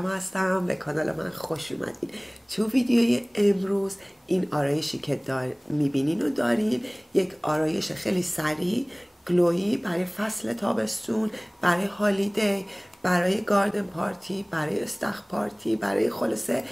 مریم هستم به کانال من خوش اومدین. تو ویدیوی امروز این آرایشی که دار... می‌بینین و دارین. یک آرایش خیلی سریع glowy برای فصل تابستون برای holiday برای garden party برای استخر پارتی برای خلاصه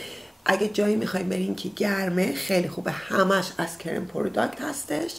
اگه جایی می‌خوایم برین که گرمه خیلی خوبه. همش از کرم product هستش.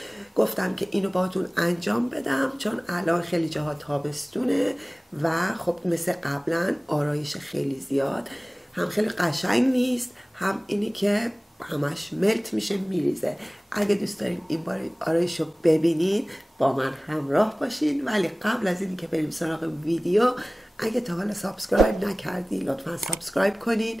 گفتم که اینو باتون انجام بدم چون الان خیلی جاها تابستونه و خب مثل قبلا آرایش خیلی زیاد. هم خیلی قشنگ نیست هم اینی که همش melt میشه میریزه. اگه دوست دارین این بار آرایش رو ببینید با من همراه باشین. ولی قبل از اینی که بریم سراغ ویدیو اگه تا حالا subscribe نکردی لطفا subscribe کنین.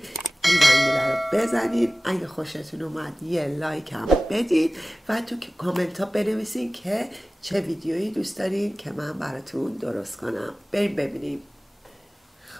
این زنگوله رو بزنید. اگه خوشتون اومد یه لایک هم بدید و تو کامنت ها بنویسین که چه ویدیویی دوست دارین که من براتون درست کنم. بریم ببینیم.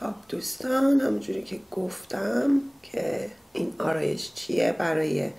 خب دوستان همونجوری که گفتم که این آرایش چیه؟ برای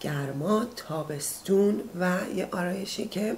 گرما تابستون و یه آرایشی که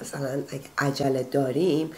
مثلا اگه عجله داریم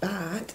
بعد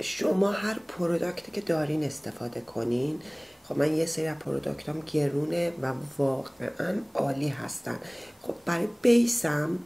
شما هر product ی که دارین استفاده کنین خب من یه سری از product ام گرونه و واقعا عالی هستن. خب برای base م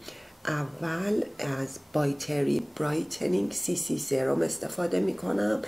اول از By Terry Brightening CC Serum استفاده می‌کنم.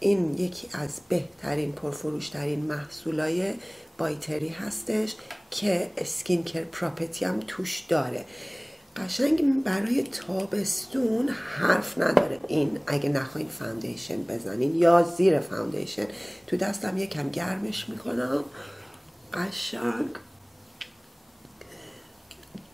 این یکی از بهترین پرفروشترین محصولای By Terry هستش که skincare property هم توش داره. قشنگ برای تابستون حرف نداره. این اگه نخواین foundation بزنین یا زیر foundation تو دستم یکم گرمش می‌کنم. قشنگ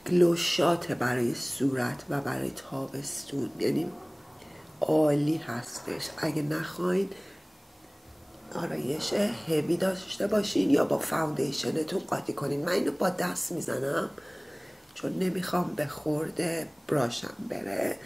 glow shot برای صورت و برای تابستون. یعنی عالی هستش. اگه نخواین آرایش هوی داشته باشین یا با foundation تون قاطی کنین. من اینو با دست می‌زنم. چون نمی‌خوام به خورد brush م بره.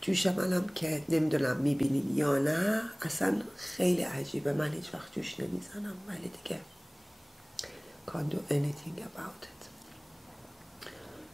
جوش منم که نمی‌دونم می‌بینین یا نه. اصلا خیلی عجیبه. من هیچ وقت جوش نمی‌زنم. ولی دیگه can't do anything about it.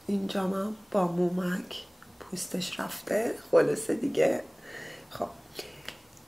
اینجا من با مومک پوستش رفته. خلاصه دیگه. خب.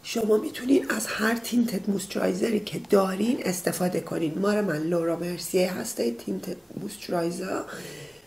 شما می‌تونین از هر تینتد موسترایزری که دارین استفاده کنین. مار من لورا مرسیه هسته تینتد موسترایزر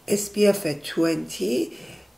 SPF 20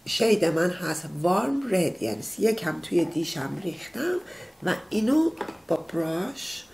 شید من هست وارم ریدینس یکم توی دیشم ریختم و اینو با براش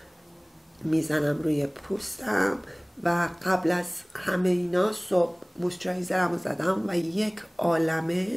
می‌زنم روی پوستم و قبل از همه اینا صبح موسترایزرم رو زدم و یک عالمه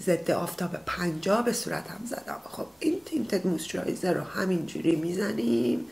ضد آفتاب پنجا به صورتم زدم. خب این تینتد موسترایزر رو همینجوری می‌زنیم.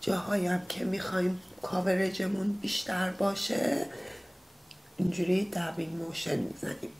جاهایی هم که می‌خوایم کاورجمون بیشتر باشه اینجوری دبینگ موشن می‌زنیم.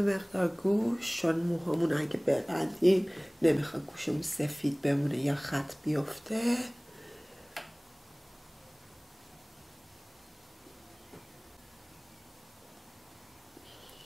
یه مقدار گوش. چون موهامون اگه ببندیم نمی‌خواد گوشمون سفید بمونه یا خط بیفته.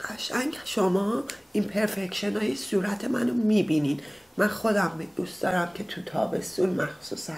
قشنگ شما این پرفکشن های صورت منو می‌بینین. من خودم دوست دارم که تو تابستون مخصوصا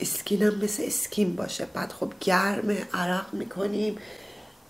اسکینم مثل اسکین باشه. بعد خب گرم عرق می‌کنیم.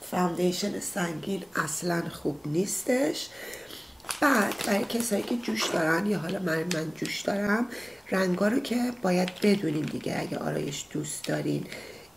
foundation سنگین اصلا خوب نیستش. بعد برای کسایی که جوش دارن یا حالا من من جوش دارم رنگا رو که باید بدونیم دیگه اگه آرایش دوست دارین.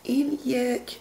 این یک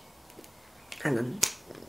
الان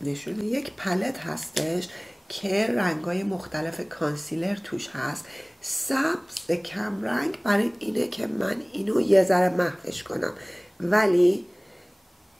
نشونه یک پلت هستش که رنگای مختلف concealer توش هست. سبز کم رنگ برای اینه که من اینو یه ذره محوش کنم. ولی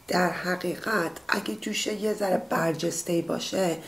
در حقیقت اگه جوشه یه ذره برجسته باشه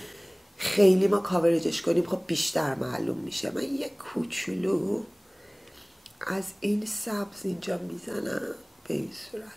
خیلی ما کاورجش کنیم خب بیشتر معلوم میشه. من یه کوچولو از این سبز اینجا می‌زنم به این صورت.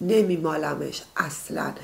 نمیمالمش اصلا.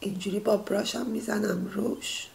اینجوری با براشم می‌زنم روش.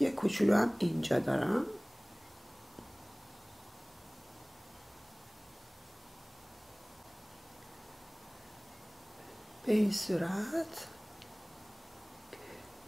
یه کوچولو هم اینجا دارم. به این صورت.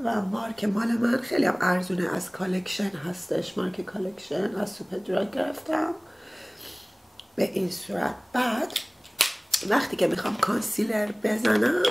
و مارک مال من خیلی هم ارزونه از Collection هستش. مارک Collection از سوپر گرفتم به این صورت. بعد وقتی که می‌خوام concealer بزنم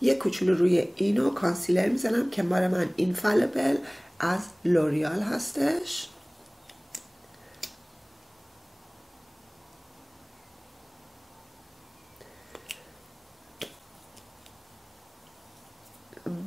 یه کوچولو روی اینو concealer می‌زنم که مال من Infallible از L'Oréal هستش.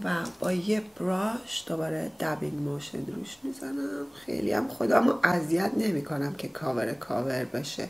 و با یه brush دوباره dabbing motion روش می‌زنم. خیلی هم خودم رو اذیت نمی کنم که cover cover بشه.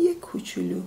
یه کوچولو.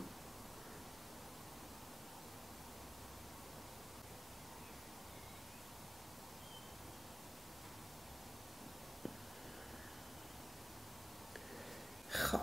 خب.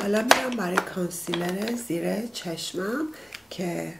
حالا میرم برای concealer زیر چشمم که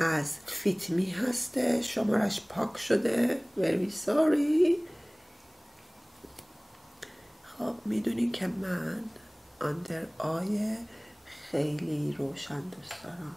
از فیتمی هسته. شمارش پاک شده. Very sorry. خب می‌دونین که من اندر آی خیلی روشن دوست دارم.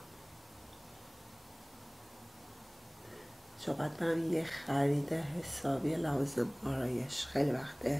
چقدر برم یه خرید حسابی لوازم آرایش. خیلی وقته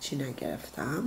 چی نگرفتم.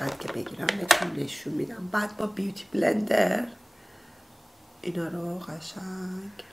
بعد که بگیرم بهتون نشون میدم. بعد با بیوتی بلندر اینا رو قشنگ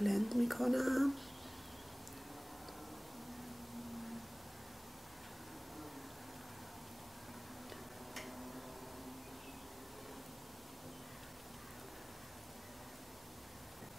بلند می‌کنم.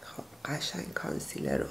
خب قشنگ کانسیلر رو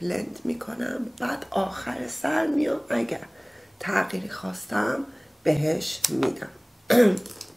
بلند می‌کنم. بعد آخر سر میام. اگر تغییری خواستم بهش میدم.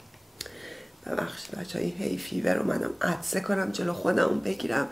ببخشید بچه های هی فیور اومدم عدسه کنم جلو خودم بگیرم.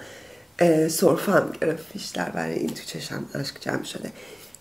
سرفم گرفت بیشتر برای این تو چشم اشک جمع شده.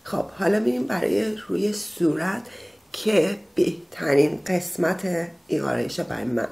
خب حالا میریم برای روی صورت که بهترین قسمت این آرایش برای من.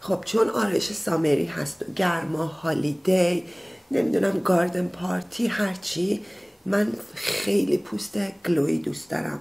خب چون آرایش سامری هست و گرما هالیدی نمی‌دونم گاردن پارتی هرچی من خیلی پوست glowy دوست دارم.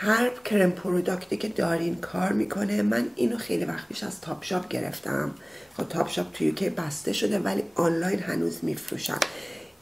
هر کرم product ی که دارین کار می‌کنه من اینو خیلی وقت پیش از Topshop گرفتم. خب Topshop توی که بسته شده ولی آنلاین هنوز میفروشن.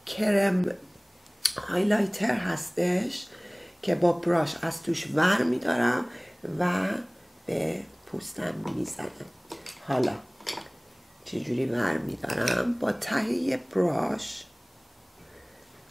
کرم highlighter هستش که با brush از توش ور میدارم و به پوستم می‌زنم. حالا چجوری ور میدارم؟ با ته براش.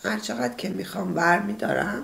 هر چقدر که می‌خوام ور میدارم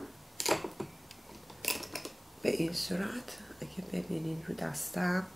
به این صورت اگه ببینین رو دستم.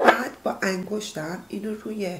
بعد با انگشتم اینو روی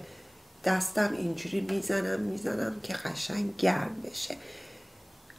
دستم اینجوری می‌زنم می‌زنم که قشنگ گرم بشه.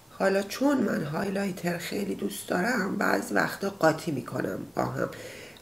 حالا چون من هایلایتر خیلی دوست دارم بعض وقتا قاطی می‌کنم با هم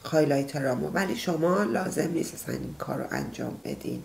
هایلایترامو ولی شما لازم نیست این کار رو انجام بدین.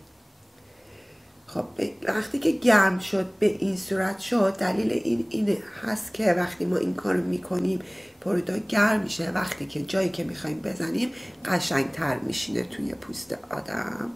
خب وقتی که گرم شد به این صورت شد دلیل این اینه هست که وقتی ما این کار می‌کنیم پرودا گرم میشه. وقتی که جایی که می‌خوایم بزنیم قشنگتر میشینه توی پوست آدم.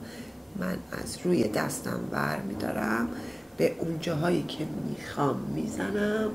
من از روی دستم ور میدارم. به اون جاهایی که می‌خوام می‌زنم.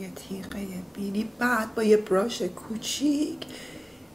یه تیغه بینی بعد با یه براش کوچیک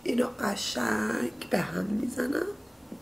اینو قشنگ به هم می‌زنم.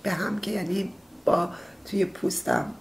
به هم که یعنی با توی پوستم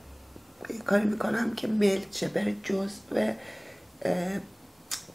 کاری می‌کنم که ملک چه بره جزء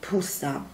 پوستم.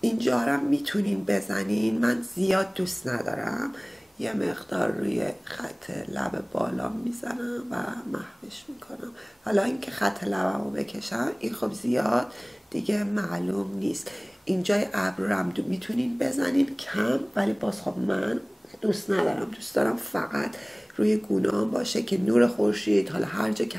اینجا هم می‌تونین بزنین. من زیاد دوست ندارم. یه مقدار روی خط لب بالا می‌زنم و محوش می‌کنم. حالا اینکه خط لبم رو بکشم این خب زیاد دیگه معلوم نیست. اینجای ابرو هم می‌تونین بزنین کم ولی باز خب من دوست ندارم. دوست دارم فقط روی گونام باشه که نور خورشید حالا هر جا که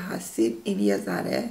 هستین این یه ذره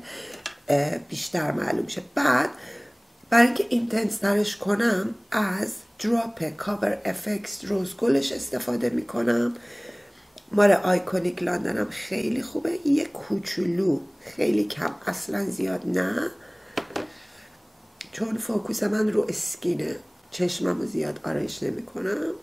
بیشتر معلوم شه. بعد برای اینکه intense ترش کنم از drop Cover FX rose gold ش استفاده می‌کنم. مال Iconic London م خیلی خوبه. یه کوچولو خیلی کم اصلا زیاد نه. چون focus من رو skin ه چشمم رو زیاد آرایش نمی کنم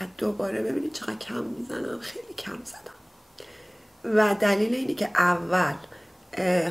بعد دوباره ببینید چقدر کم می‌زنم خیلی کم زدم. و دلیل اینه که اول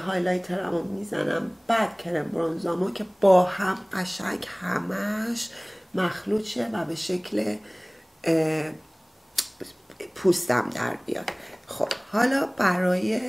highlighter مو می‌زنم بعد کرم bronzer مو که با هم قشنگ همش مخلوط شه و به شکل پوستم در بیاد خب حالا برای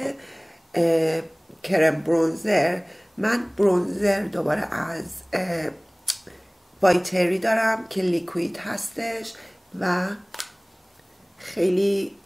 کرم برونزر من برونزر دوباره از بایتری دارم که لیکوید هستش و خیلی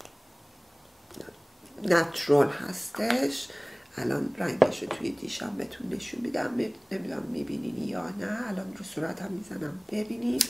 نترول هستش. الان رنگش رو توی دیشم بهتون نشون میدم. نمی‌دونم می‌بینین یا نه. الان رو صورتم می‌زنم. ببینید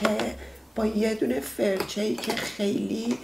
که با یه دونه فرچه ای که خیلی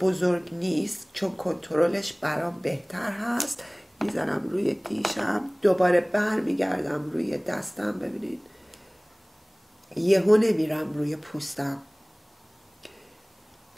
بزرگ نیست چون کنترلش برام بهتر هست. می‌زنم روی دیشم دوباره بر میگردم روی دستم. ببینید. یهو نمیرم روی پوستم.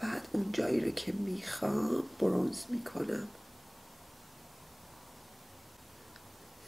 بعد اون جایی رو که می‌خوام برونز می‌کنم.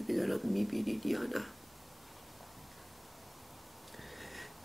نمی‌دونم می‌بینید یا نه.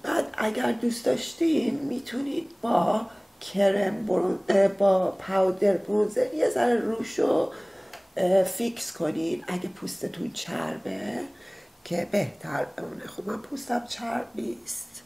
بعد اگر دوست داشتین می‌تونید با کرم با پاودر برونزر یه ذره روشو فیکس کنین اگه پوستتون چربه که بهتر بمونه خب من پوستم چرب نیست.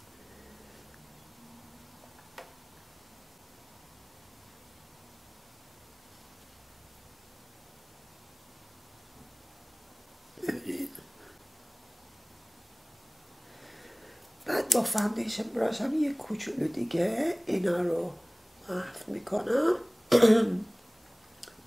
بعد با foundation brush م یه کوچولو دیگه. اینا رو محو می‌کنم.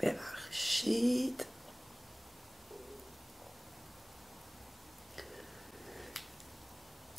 ببخشید.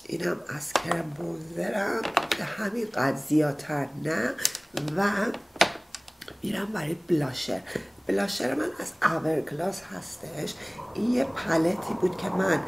اینم از کرم bronzer م به همین قد زیادتر نه. و میرم برای blusher. blusher من از Hourglass هستش. این یه پلتی بود که من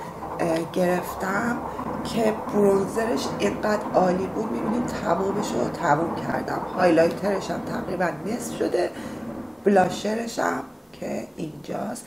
گرفتم که bronzer ش اینقدر عالی بود. می‌بینید تمامش رو تموم کردم. highlighter ش هم تقریبا نصف شده. blusher ش هم که اینجاست.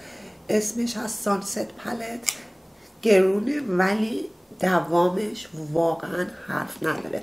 اسمش از sunset palette. گرونه ولی دوامش واقعا حرف نداره.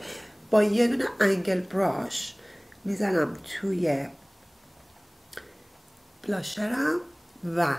با یه دونه angle brush می‌زنم توی بلاشرم و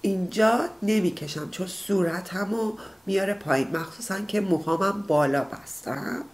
اینجا نمی‌کشم چون صورتمو میاره پایین. مخصوصا که موهامم بالا بستم.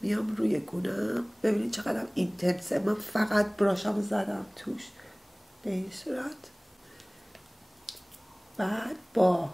میام روی گونم. ببینید چقدر اینتنسه. من فقط براشم زدم توش. به این صورت. بعد با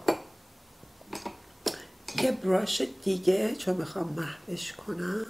یه براش دیگه چون می‌خوام محوش کنم.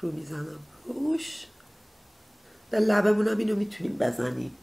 رو می‌زنم روش. در لبمونم اینو می‌تونیم بزنیم.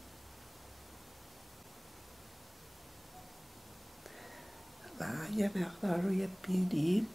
و یه مقدار روی بینیم.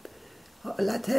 حالت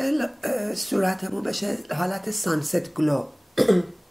صورتمون بشه حالت سانست گلو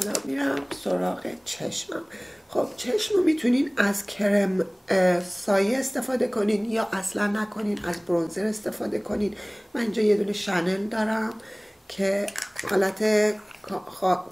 حالا میرم سراغ چشمم. خب چشم رو می‌تونین از کرم سایه استفاده کنین یا اصلا نکنین از برونزر استفاده کنین. من اینجا یه دونه شنل دارم که حالت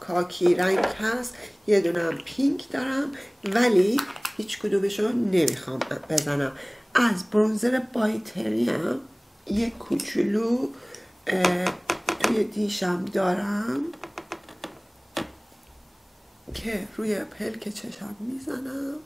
کاکی رنگ هست. یه دونه پینک دارم ولی هیچ کدومش نمی‌خوام بزنم. از برونزر بایتری هم یه کوچولو توی دیشم دارم. که روی پلک چشم می‌زنم.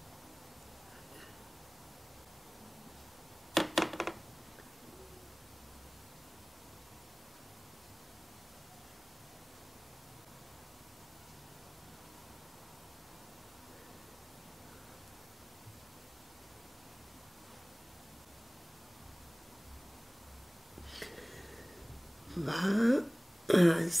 از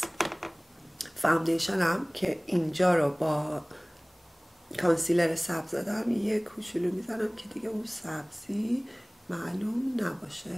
foundation هم که اینجا رو با concealer سبز زدم یه کوچولو می‌زنم که دیگه اون سبزی معلوم نباشه.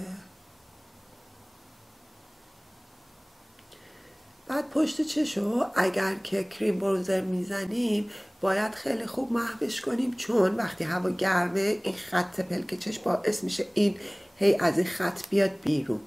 بعد پشت چشو اگر که cream bronzer می‌زنیم باید خیلی خوب محوش کنیم چون وقتی هوا گرمه این خط پلک چشم باعث میشه این هی از این خط بیاد بیرون.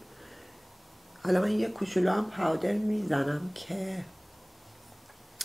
حالا من یه کوچولو هم پاودر می‌زنم که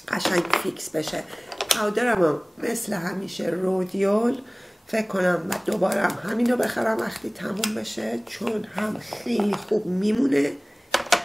قشنگ فیکس بشه. پاودرم مثل همیشه رودیول فکر کنم و دوباره هم همین رو بخرم وقتی تموم بشه چون هم خیلی خوب میمونه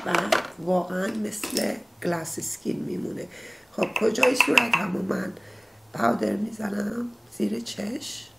و واقعا مثل گلاس سکین میمونه. خب کجای صورت همو من پاودر می‌زنم؟ زیر چش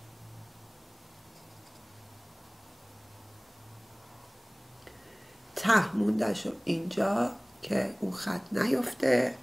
ته موندش اینجا که اون خط نیفته.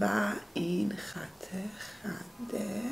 و این خط خنده.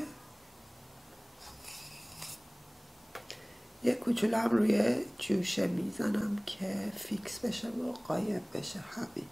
یه کوچولم روی جوشه می‌زنم که فیکس بشه و قایم بشه. همین.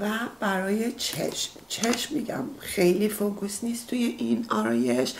و برای چشم چشم میگم خیلی فوکوس نیست توی این آرایش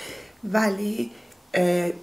ولی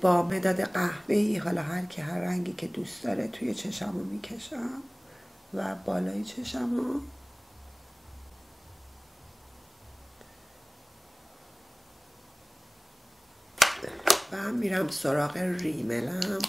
با مداد قهوه‌ای حالا هر که هر رنگی که دوست داره توی چشمو می‌کشم و بالای چشمو. و میرم سراغ ریملم.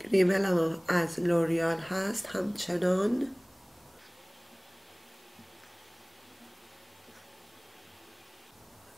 ریملم از لوریال هست همچنان.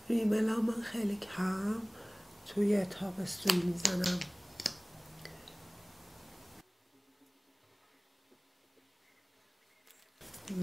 ریملم من خیلی کم توی تابستون می‌زنم.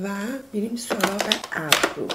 و میریم سراغ ابرو.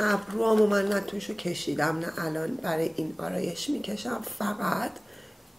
ابروامو من نه توشو کشیدم نه الان برای این آرایش می‌کشم فقط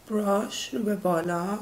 براش رو به بالا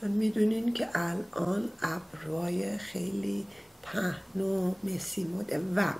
چون می‌دونین که الان ابروهای خیلی پهن و مسی موده و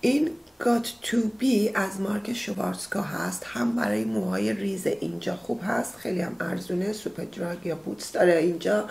این گات تو بی از مارک شوارسکا هست هم برای موهای ریز اینجا خوب هست خیلی هم ارزونه سوپر دراگ یا بوتس داره اینجا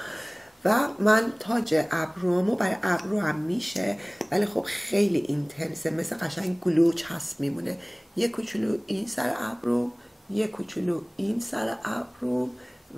و من تاج ابرومو برای ابرو هم میشه ولی خب خیلی اینتنسه مثل قشنگ گلوچ هست میمونه. یه کوچولو این سر ابرو یه کوچولو این سر ابرو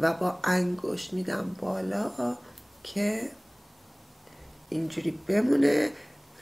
و با انگشت میدم بالا که اینجوری بمونه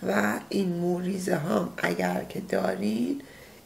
و این موریزه هم اگر که دارین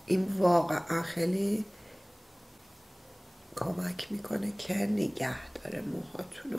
این واقعا خیلی کمک می‌کنه که نگه داره موهاتونو.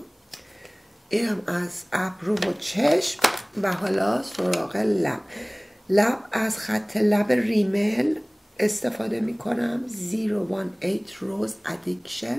اینم از ابرو و چشم و حالا سراغ لب. لب از خط لب Rimmel استفاده می‌کنم. 018 Rose Addiction.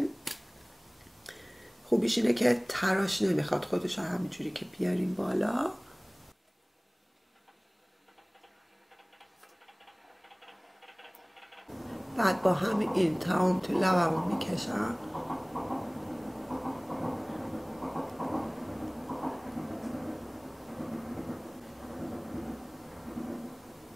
خوبیش اینه که تراش نمی‌خواد خودش همینجوری که بیاریم بالا. بعد با همین این تاون تو لبمو می‌کشم.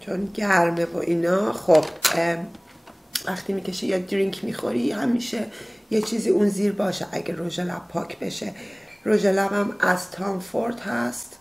چون گرمه و اینا خب وقتی می‌کشی یا drink می‌خوری همیشه یه چیزی اون زیر باشه. اگه رژ لب پاک بشه. رژ لبم از Tom Ford هست.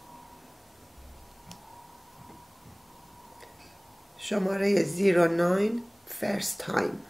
شماره 09 First Time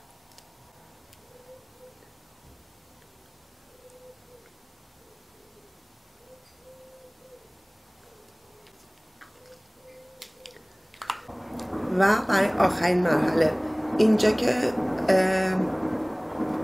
و برای آخرین مرحله. اینجا که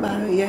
برای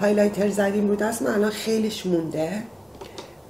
highlighter زدیم بود است من الان خیلیش مونده.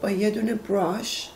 با یه دونه brush.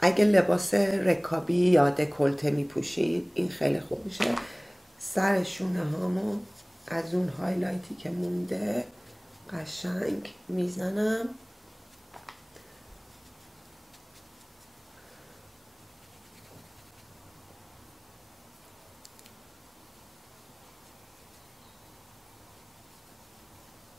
اگه لباس رکابی یا دکلته میپوشید این خیلی خوب میشه. سر شونه هامو از اون highlight ی که مونده قشنگ می‌زنم.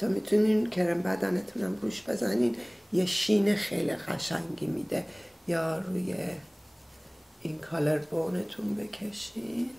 حتی می‌تونین کرم بدنتونم روش بزنین. یه شین خیلی قشنگی میده. یا روی این کالر بونتون بکشین.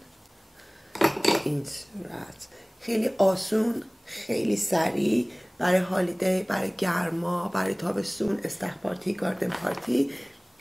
این صورت. خیلی آسون خیلی سریع. برای هالیدی برای گرما برای تابستون استخ پارتی گاردن پارتی.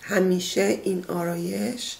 همیشه این آرایش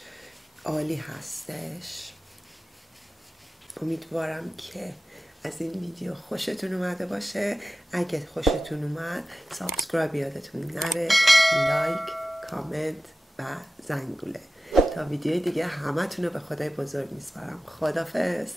عالی هستش. امیدوارم که از این ویدیو خوشتون اومده باشه. اگه خوشتون اومد subscribe یادتون نره like comment و زنگوله. تا ویدیوی دیگه همه رو به خدای بزرگ میسپارم. خدافز